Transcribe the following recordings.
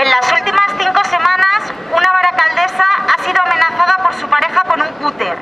En las últimas cinco semanas, una baracaldesa ha sido amenazada por su pareja con un cúter.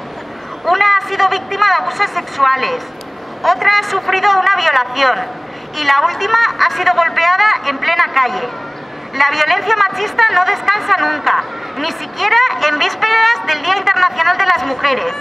Una ha sido víctima de abusos sexuales. Otra ha sufrido una violación. Y la última ha sido golpeada en plena calle. La violencia machista no descansa nunca, ni siquiera en vísperas del Día Internacional de las Mujeres.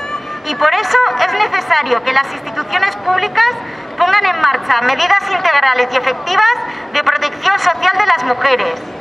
Y por eso es necesario que las instituciones públicas pongan en marcha medidas integrales y efectivas de protección social de las mujeres.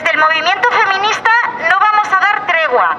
Desde el movimiento feminista no vamos a dar tregua.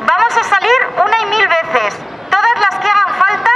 Vamos a salir una y mil veces, todas las que hagan falta,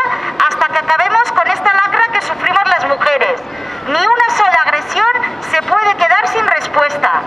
hasta que acabemos con esta lacra que sufrimos las mujeres. Ni una sola agresión se puede quedar sin respuesta.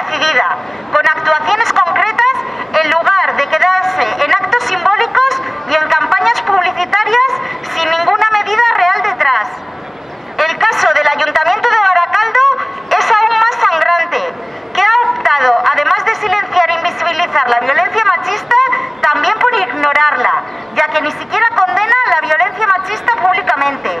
la violencia machista públicamente,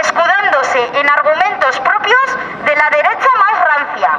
escudándose en argumentos propios de la derecha más rancia,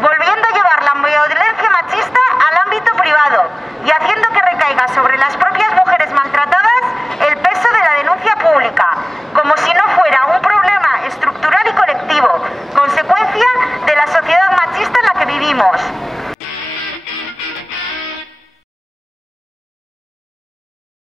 volviendo a llevar la violencia machista al ámbito privado y haciendo que recaiga sobre las propias mujeres maltratadas el peso de la denuncia pública, como si no fuera un problema estructural y colectivo, consecuencia de la sociedad machista en la que vivimos.